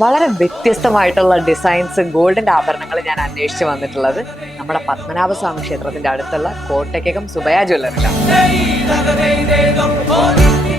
വളരെ വ്യത്യസ്തമായിട്ടുള്ള ഡിസൈൻസ് ഗോൾഡിന്റെ ആഭരണങ്ങൾ ഞാൻ അന്വേഷിച്ച് വന്നിട്ടുള്ളത് നമ്മുടെ പത്മനാഭസ്വാമി ക്ഷേത്രത്തിന്റെ അടുത്തുള്ള കോട്ടയ്ക്കകം സുബയ ജ്വല്ലറിയിലാണ്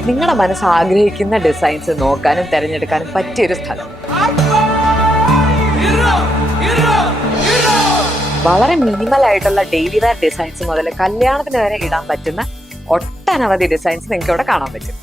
നിങ്ങളുടെ മനസ്സ് ആഗ്രഹിക്കുന്ന ഡിസൈൻസ് നോക്കാനും തിരഞ്ഞെടുക്കാനും പറ്റിയൊരു സ്ഥലം. വളരെ മിനിമൽ ആയിട്ടുള്ള ഡെയിലി വെയർ ഡിസൈൻസ് മുതൽ കല്യാണത്തിന് വരെ ഇടാൻ പറ്റുന്ന ഒട്ടനവധി ഡിസൈൻസ് നിങ്ങൾക്ക് ഇവിടെ കാണാൻ പറ്റും.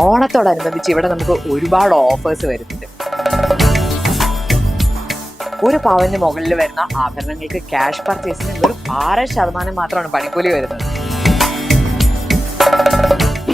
ഓണത്തോടനുബന്ധിച്ച് ഇവിടെ നമുക്ക് ഒരുപാട് ഓഫേഴ്സ് വരുന്നുണ്ട്. ഒരു പവന് മുകളിൽ വരുന്ന ആഭരണങ്ങൾക്ക് ക്യാഷ് പർച്ചേസിന് വെറും ആറ് ശതമാനം മാത്രമാണ് പണിക്കൂലി വരുന്നത്.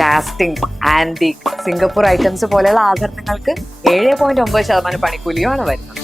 കാസ്റ്റിംഗ് ആന്റിക് സിംഗപ്പൂർ ഐറ്റംസ് പോലെയുള്ള ആഭരണങ്ങൾക്ക് ഏഴ് പോയിന്റ് ഒമ്പത് ശതമാനം പണിക്കൂലിയുമാണ് വരുന്നത്.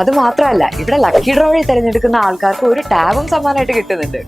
അത് മാത്രമല്ല ഇവിടെ ലക്കി ഡ്രോ വഴി തിരഞ്ഞെടുക്കുന്ന ആൾക്കാർക്ക് ഒരു ടാബും സമ്മാനമായിട്ട് കിട്ടുന്നുണ്ട്.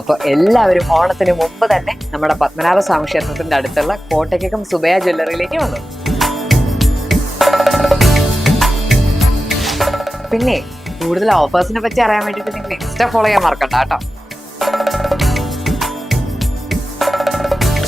അപ്പൊ എല്ലാവരും ഓണത്തിന് മുമ്പ് തന്നെ നമ്മുടെ പത്മനാഭ സ്വാമി ക്ഷേത്രത്തിന്റെ അടുത്തുള്ള കോട്ടയ്ക്കകം സുബയ ജ്വല്ലറിയിലേക്ക് വന്നു. പിന്നെ കൂടുതൽ ഓഫേഴ്സിനെ പറ്റി അറിയാൻ വേണ്ടിയിട്ട് നിങ്ങൾ ഇൻസ്റ്റ ഫോളോ ചെയ്യാൻ മറക്കണ്ട കേട്ടോ.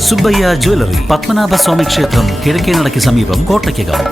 സുബ്ബയ്യ ജ്വല്ലറി പത്മനാഭസ്വാമി ക്ഷേത്രം കിഴക്കേനടയ്ക്ക് സമീപം കോട്ടയ്ക്കകം.